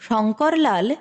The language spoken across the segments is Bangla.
শঙ্করলাল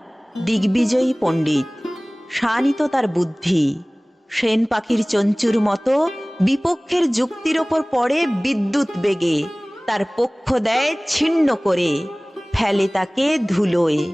দিগ্বিজয়ী পণ্ডিত, শানিত তার বুদ্ধি, সেন পাখির চঞ্চুর মতো বিপক্ষের যুক্তির ওপর পড়ে বিদ্যুৎ বেগে, তার পক্ষ দেয় ছিন্ন করে, ফেলে তাকে ধুলোয়।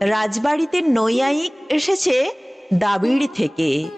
রাজবাড়িতে নৈয়ায়িক এসেছে দাবিড় থেকে।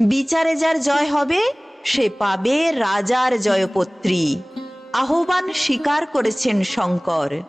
বিচারে যার জয় হবে, সে পাবে রাজার জয়পত্রী। আহ্বান স্বীকার করেছেন শঙ্কর।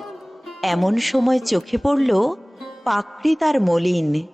এমন সময় চোখে পড়ল পাকড়ি তার মলিন।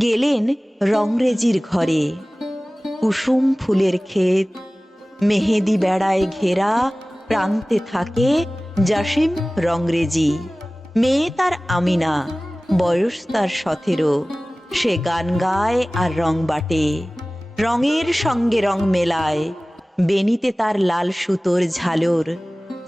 গেলেন রংরেজির ঘরে। কুসুম ফুলের ক্ষেত, মেহেদি বেড়ায় ঘেরা প্রান্তে থাকে জাসিম রংরেজি। মেয়ে তার আমিনা, বয়স তার সতেরো। সে গান গায় আর রং বাটে। রঙের সঙ্গে রং মেলায়। বেনিতে তার লাল সুতোর ঝালর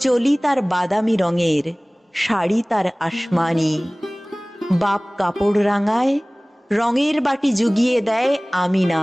চলি তার বাদামি রঙের, শাড়ি তার আসমানি। বাপ কাপড় রাঙায়, রঙের বাটি জুগিয়ে দেয় আমিনা।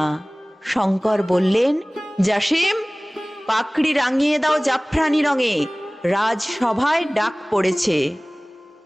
শঙ্কর বললেন, জাসিম, পাকড়ি রাঙিয়ে দাও জাফরানি রঙে, রাজসভায় ডাক পড়েছে।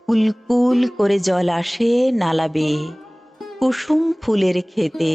কুলকুল করে জল আসে নালাবে, কুসুম ফুলের খেতে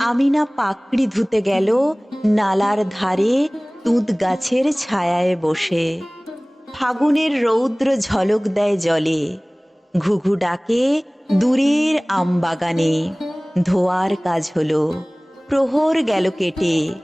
আমিনা পাকড়ি ধুতে গেল, নালার ধারে তুঁত গাছের ছায়ায় বসে। ফাগুনের রৌদ্র ঝলক দেয় জলে। ঘুঘু ডাকে দূরের আমবাগানে। ধোয়ার কাজ হলো, প্রহর গেল কেটে।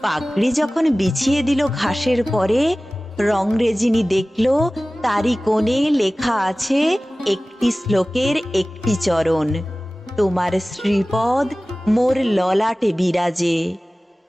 পাগড়ি যখন বিছিয়ে দিল ঘাসের পরে রংরেজিনী দেখল তারই কোণে লেখা আছে একটি শ্লোকের একটি চরণ। তোমার শ্রীপদ মোর ললাটে বিরাজে।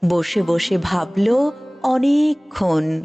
বসে বসে ভাবল অনেকক্ষণ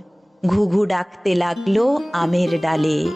ঘুঘু ডাকতে লাগল আমের ডালে।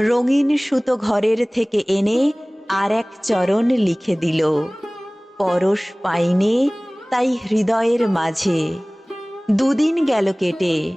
রঙিন সুতো ঘরের থেকে এনে আর এক চরণ লিখে দিল, পরশ পাইনে তাই হৃদয়ের মাঝে। দুদিন গেল কেটে,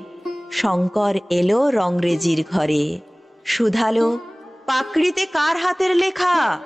শঙ্কর এলো রংরেজির ঘরে। শুধালো, পাকড়িতে কার হাতের লেখা?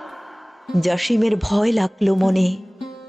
জসিমের ভয় লাগল মনে।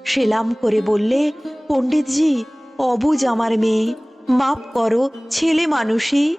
সেলাম করে বললে, পণ্ডিতজি অবুজ আমার মেয়ে। মাপ করো, ছেলে মানুষই।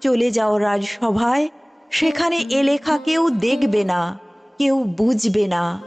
চলে যাও রাজসভায়। সেখানে এ লেখা কেউ দেখবে না, কেউ বুঝবে না।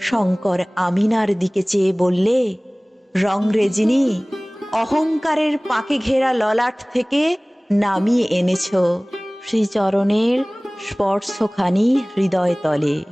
শঙ্কর আমিনার দিকে চেয়ে বললে, রং রংরেজিনী অহংকারের পাকে ঘেরা ললাট থেকে নামিয়ে এনেছ। শ্রীচরণের স্পর্শখানি হৃদয় তলে।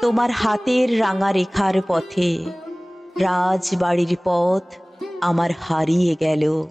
তোমার হাতের রাঙা রেখার পথে, রাজবাড়ির পথ আমার হারিয়ে গেল।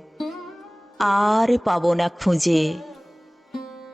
আর পাবো না খুঁজে।